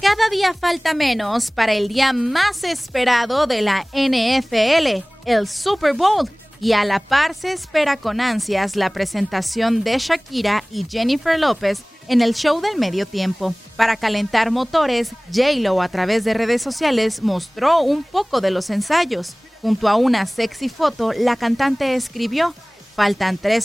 Cada día falta menos para el día más esperado de la NFL, el Super Bowl. Y a la par se espera con ansias la presentación de Shakira y Jennifer López en el show del medio tiempo. Para calentar motores, J-Lo a través de redes sociales mostró un poco de los ensayos. Junto a una sexy foto, la cantante escribió, Faltan tres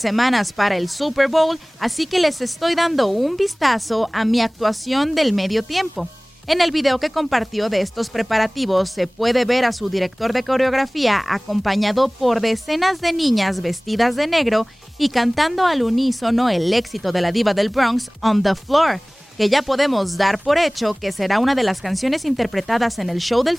semanas para el Super Bowl, así que les estoy dando un vistazo a mi actuación del medio tiempo. En el video que compartió de estos preparativos se puede ver a su director de coreografía acompañado por decenas de niñas vestidas de negro y cantando al unísono el éxito de la diva del Bronx, On the Floor, que ya podemos dar por hecho que será una de las canciones interpretadas en el show del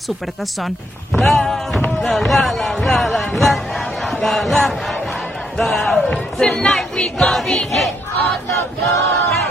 Supertazón. We gonna on the floor.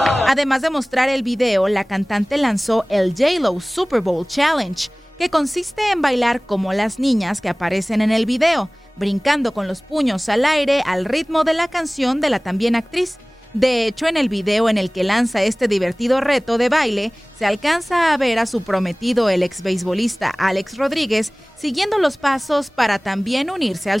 Además de mostrar el video, la cantante lanzó el J-Lo Super Bowl Challenge, que consiste en bailar como las niñas que aparecen en el video, brincando con los puños al aire al ritmo de la canción de la también actriz. De hecho, en el video en el que lanza este divertido reto de baile, se alcanza a ver a su prometido el ex beisbolista Alex Rodríguez siguiendo los pasos para también unirse al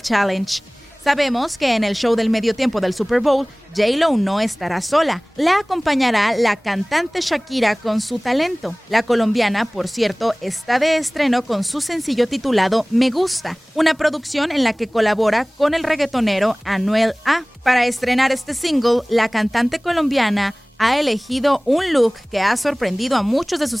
challenge. Sabemos que en el show del medio tiempo del Super Bowl, J-Lo no estará sola. La acompañará la cantante Shakira con su talento. La colombiana, por cierto, está de estreno con su sencillo titulado Me Gusta, una producción en la que colabora con el reggaetonero Anuel A. Para estrenar este single, la cantante colombiana ha elegido un look que ha sorprendido a muchos de sus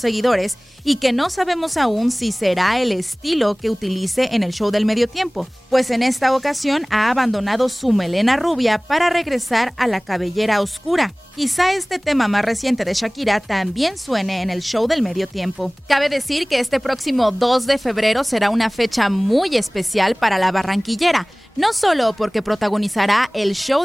seguidores y que no sabemos aún si será el estilo que utilice en el show del medio tiempo, pues en esta ocasión ha abandonado su melena rubia para regresar a la cabellera oscura. Quizá este tema más reciente de Shakira también suene en el show del medio tiempo. Cabe decir que este próximo 2 de febrero será una fecha muy especial para la barranquillera, no solo porque protagonizará el show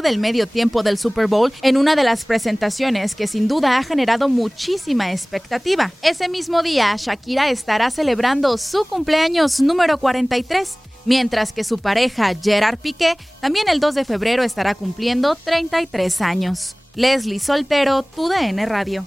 del medio tiempo del Super Bowl en una de las presentaciones que sin duda ha generado muchísima expectativa. Ese mismo día, Shakira estará celebrando su cumpleaños número 43, mientras que su pareja Gerard Piqué también el 2 de febrero estará cumpliendo 33 años. Leslie Soltero, TUDN Radio.